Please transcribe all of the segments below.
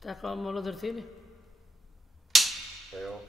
Estás como los del cine. Peor.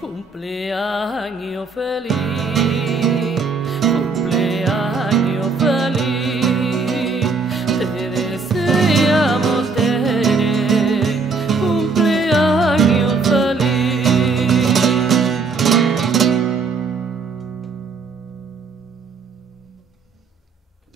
Cumpleaños feliz,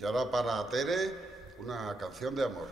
Y ahora para Tere, una canción de amor.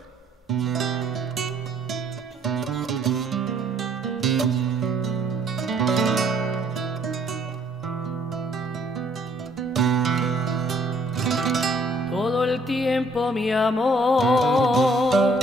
Todo el tiempo mi amor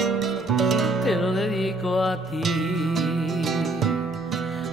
te lo dedico a ti.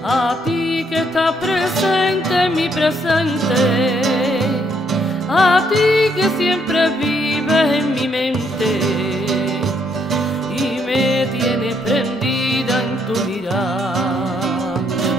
A ti que estás presente en mi presente. Que siempre vives en mi mente. Y me tienes prendida en tu mirada.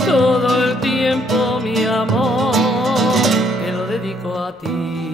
Todo el tiempo mi amor te lo dedico a ti.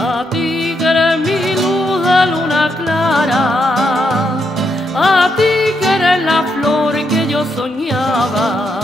A ti que eres mi luz de luna clara, a ti que eres la flor que yo soñaba,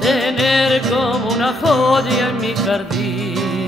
tener como una joya en mi jardín.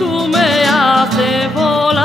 Tú me haces volar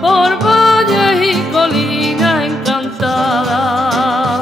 por valles y colinas encantadas,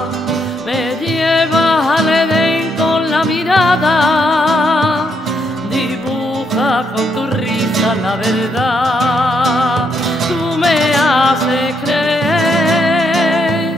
me llevas al Edén con la mirada dibuja con tu risa la verdad. Tú me haces creer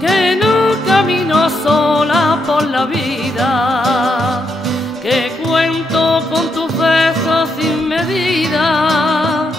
que no camino sola por la vida, que cuento con tus sin medida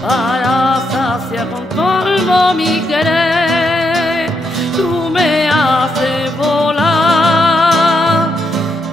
para saciar con mi querer. Tú me haces volar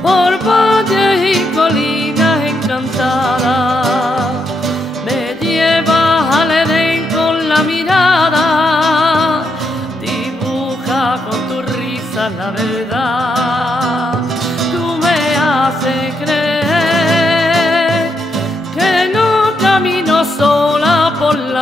por valles y colinas encantadas. Me llevas al Edén con la mirada, dibuja con tu risa la verdad.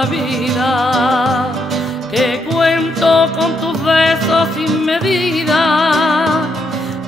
Vida, que cuento con tus besos sin medida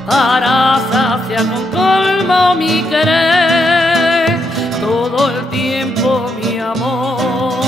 para saciar con colmo mi querer. Todo el tiempo mi amor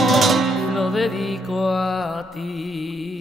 lo dedico a ti.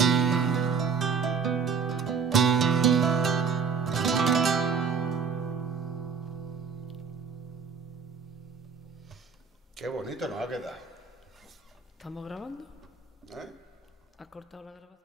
Qué bonito nos ha quedado. ¿Estamos grabando? ¿eh? ¿Has cortado la grabación?